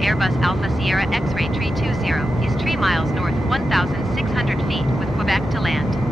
Airbus Alpha Sierra X-ray 320 is 3 miles north 1,600 feet with Quebec to land.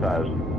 1,000.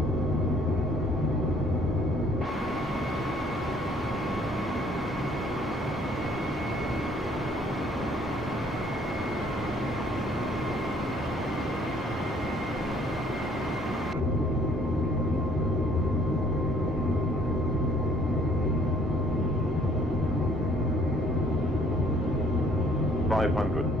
Five hundred.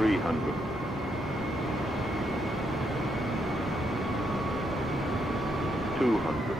300. Two hundred.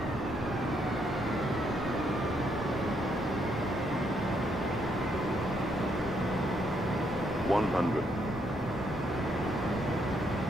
One hundred.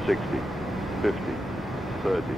Sixty. Fifty. Thirty.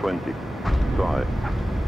Twenty. Five.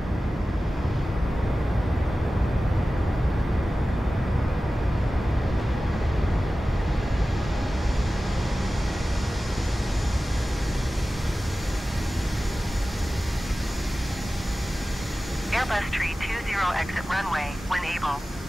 Airbus Tree 20 exit runway when able.